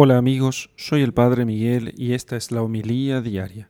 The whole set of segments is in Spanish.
Hola amigos, soy el Padre Miguel y esta es la homilía diaria.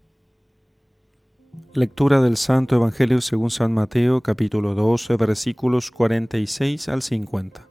Lectura del Santo Evangelio según San Mateo capítulo 12 versículos 46 al 50.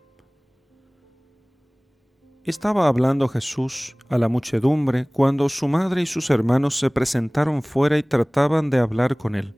Estaba hablando Jesús a la muchedumbre cuando su madre y sus hermanos se presentaron fuera y trataban de hablar con él.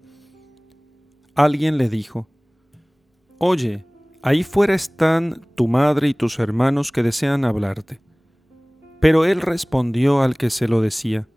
Alguien le dijo, Oye, ahí fuera están tu madre y tus hermanos que desean hablarte. Pero él respondió al que se lo decía,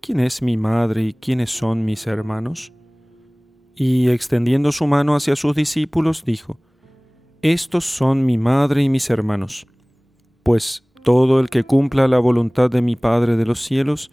¿quién es mi madre y quiénes son mis hermanos? Y extendiendo su mano hacia sus discípulos, dijo, Estos son mi madre y mis hermanos, pues todo el que cumpla la voluntad de mi Padre de los cielos,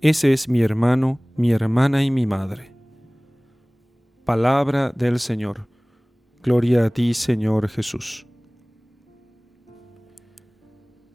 ese es mi hermano, mi hermana y mi madre. Palabra del Señor. Gloria a ti, Señor Jesús.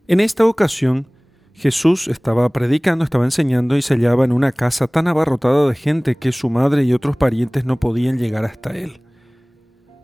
En esta ocasión, Jesús estaba predicando, estaba enseñando y se hallaba en una casa tan abarrotada de gente que su madre y otros parientes no podían llegar hasta él.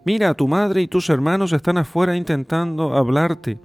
Mira, tu madre y tus hermanos están afuera intentando hablarte.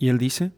Y él dice,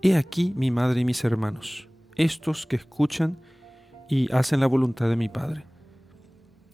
He aquí mi madre y mis hermanos, estos que escuchan y hacen la voluntad de mi Padre.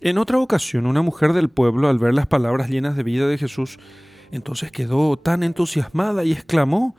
En otra ocasión, una mujer del pueblo, al ver las palabras llenas de vida de Jesús, entonces quedó tan entusiasmada y exclamó,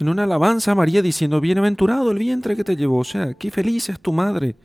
en una alabanza a María diciendo, Bienaventurado el vientre que te llevó, o sea, qué feliz es tu madre.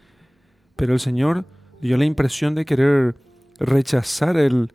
Pero el Señor dio la impresión de querer rechazar el,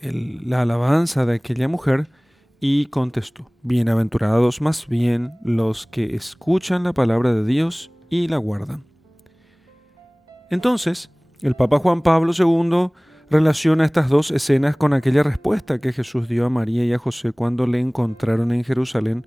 la alabanza de aquella mujer y contestó, Bienaventurados más bien los que escuchan la palabra de Dios y la guardan. Entonces, el Papa Juan Pablo II relaciona estas dos escenas con aquella respuesta que Jesús dio a María y a José cuando le encontraron en Jerusalén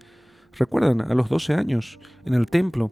Recuerdan, a los 12 años, en el templo,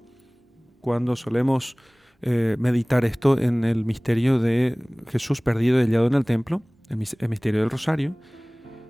cuando solemos eh, meditar esto en el misterio de Jesús perdido y hallado en el templo, el, misterio del rosario,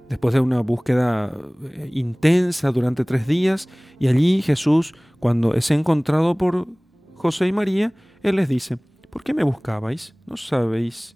después de una búsqueda eh, intensa durante tres días, y allí Jesús, cuando es encontrado por José y María, Él les dice, ¿por qué me buscabais? ¿No sabéis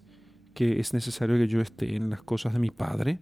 que es necesario que yo esté en las cosas de mi Padre?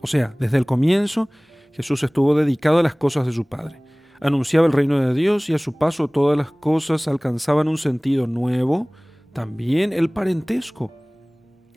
O sea, desde el comienzo Jesús estuvo dedicado a las cosas de su Padre. Anunciaba el reino de Dios y a su paso todas las cosas alcanzaban un sentido nuevo, también el parentesco.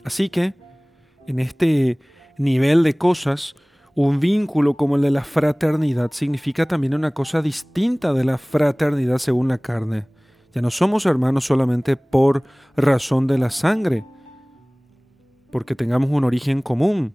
Así que, en este nivel de cosas, un vínculo como el de la fraternidad significa también una cosa distinta de la fraternidad según la carne. Ya no somos hermanos solamente por razón de la sangre, porque tengamos un origen común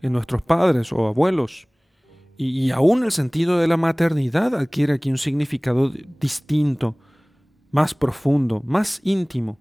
en nuestros padres o abuelos, y, aún el sentido de la maternidad adquiere aquí un significado distinto, más profundo, más íntimo.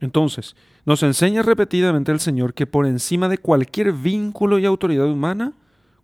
Entonces, nos enseña repetidamente el Señor que por encima de cualquier vínculo y autoridad humana,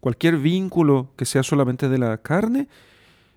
cualquier vínculo que sea solamente de la carne,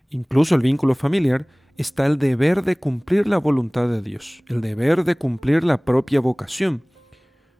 incluso el vínculo familiar, está el deber de cumplir la voluntad de Dios, el deber de cumplir la propia vocación.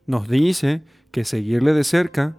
Nos dice que seguirle de cerca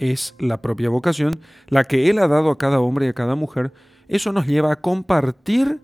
es la propia vocación, la que Él ha dado a cada hombre y a cada mujer, eso nos lleva a compartir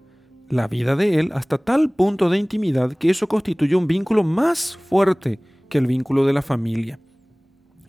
la vida de Él hasta tal punto de intimidad que eso constituye un vínculo más fuerte que el vínculo de la familia.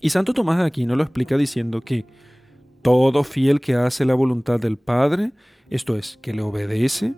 Y Santo Tomás de Aquino lo explica diciendo que todo fiel que hace la voluntad del Padre, esto es, que le obedece,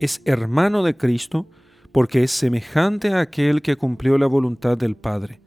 es hermano de Cristo, porque es semejante a aquel que cumplió la voluntad del Padre.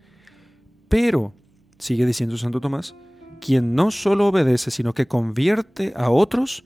Pero sigue diciendo Santo Tomás, quien no solo obedece, sino que convierte a otros,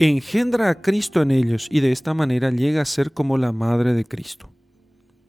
engendra a Cristo en ellos y de esta manera llega a ser como la madre de Cristo.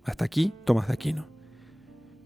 Hasta aquí Tomás de Aquino.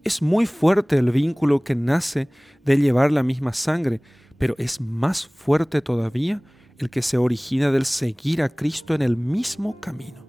Es muy fuerte el vínculo que nace de llevar la misma sangre, pero es más fuerte todavía el que se origina del seguir a Cristo en el mismo camino.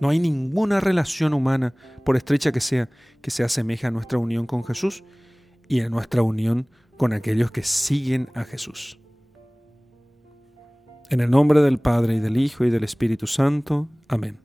No hay ninguna relación humana, por estrecha que sea, que se asemeje a nuestra unión con Jesús, y a nuestra unión con aquellos que siguen a Jesús. En el nombre del Padre y del Hijo y del Espíritu Santo. Amén.